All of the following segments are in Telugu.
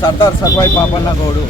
సర్దార్ సర్వాయి పాపన్న గౌడు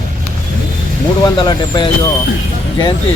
మూడు వందల డెబ్బై ఐదో జయంతి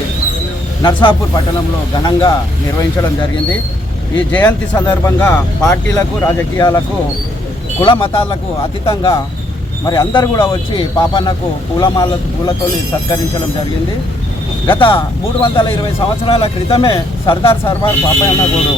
నర్సాపూర్ పట్టణంలో ఘనంగా నిర్వహించడం జరిగింది. ఈ జయంతి సందర్భంగా పార్టీలకు రాజకీయాలకు కుల మతాలకు అతీతంగా మరి అందరు కూడా వచ్చి పాపన్నకు పూలమాల పూలతో సత్కరించడం జరిగింది. గత మూడు వందల ఇరవై సంవత్సరాల క్రితమే సర్దార్ సర్వార్ పాపన్న గౌడు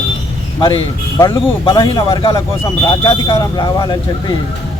మరి బళ్ళు బలహీన వర్గాల కోసం రాజ్యాధికారం రావాలని చెప్పి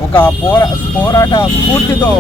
ఒక పోరా పోరాట స్ఫూర్తితో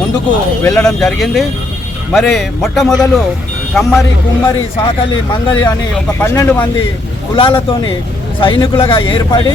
ముందుకు వెళ్ళడం జరిగింది. మరి మొట్టమొదలు కమ్మరి కుమ్మరి సాకలి మంగలి అని ఒక పన్నెండు మంది కులాలతోని సైనికులుగా ఏర్పడి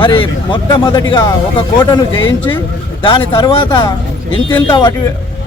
మరి మొట్టమొదటిగా ఒక కోటను జయించి దాని తర్వాత ఇంతింత వటి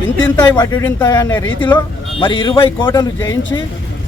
ఇంతింత వటిడింత అనే రీతిలో మరి ఇరవై కోటలు జయించి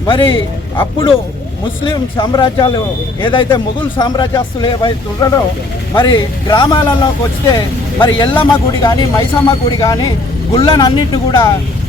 మరి అప్పుడు ముస్లిం సామ్రాజ్యాలు ఏదైతే ముగుల్ సామ్రాజ్యస్తులు ఏవైతే ఉండడం మరి గ్రామాలలోకి వస్తే మరి ఎల్లమ్మ గుడి కానీ మైసమ్మ గుడి కానీ గుళ్ళనన్నింటినీ కూడా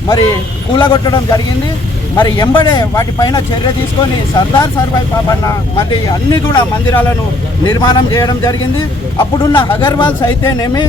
మరి కూలగొట్టడం జరిగింది. మరి ఎంబడే వాటిపైన చర్య తీసుకొని సర్దార్ సర్వాయి పాపన్న మరి అన్ని కూడా మందిరాలను నిర్మాణం చేయడం జరిగింది. అప్పుడున్న అగర్వాల్స్ అయితేనేమి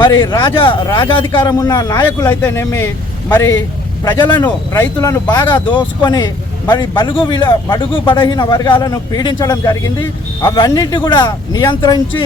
మరి రాజా రాజాధికారం ఉన్న నాయకులు అయితేనేమి మరి ప్రజలను రైతులను బాగా దోసుకొని మరి బలుగు విల బడుగు బడహీన వర్గాలను పీడించడం జరిగింది. అవన్నిటి కూడా నియంత్రించి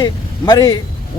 మరి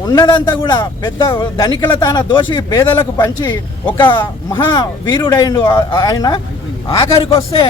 ఉన్నదంతా కూడా పెద్ద ధనికుల తాన దోషి పేదలకు పంచి ఒక మహా వీరుడైన ఆయన. ఆఖరికి వస్తే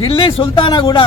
ఢిల్లీ సుల్తానా కూడా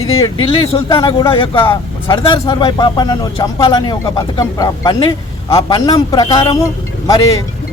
ఇది ఢిల్లీ సుల్తానా కూడా యొక్క సర్దార్ సర్వాయి పాపన్నను చంపాలని ఒక పథకం పన్ని. ఆ పన్నం ప్రకారము మరి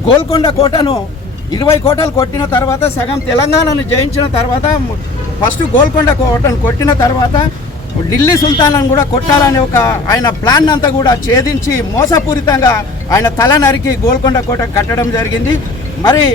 గోల్కొండ కోటను ఇరవై కోటలు కొట్టిన తర్వాత సగం తెలంగాణను జయించిన తర్వాత ఫస్ట్ గోల్కొండ కోటను కొట్టిన తర్వాత ఢిల్లీ సుల్తాన్లను కూడా కొట్టాలనే ఒక ఆయన ప్లాన్ అంతా కూడా ఛేదించి మోసపూరితంగా ఆయన తల నరికి గోల్కొండ కోట కట్టడం జరిగింది. మరి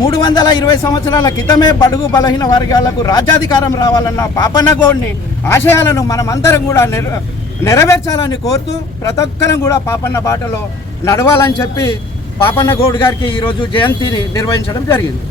మూడు వందల ఇరవై సంవత్సరాల క్రితమే బడుగు బలహీన వర్గాలకు రాజ్యాధికారం రావాలన్న పాపన్న గౌడ్ని ఆశయాలను మనమందరం కూడా నెర నెరవేర్చాలని కోరుతూ ప్రతి ఒక్కరం కూడా పాపన్న బాటలో నడవాలని చెప్పి పాపన్న గౌడ్ గారికి ఈరోజు జయంతిని నిర్వహించడం జరిగింది.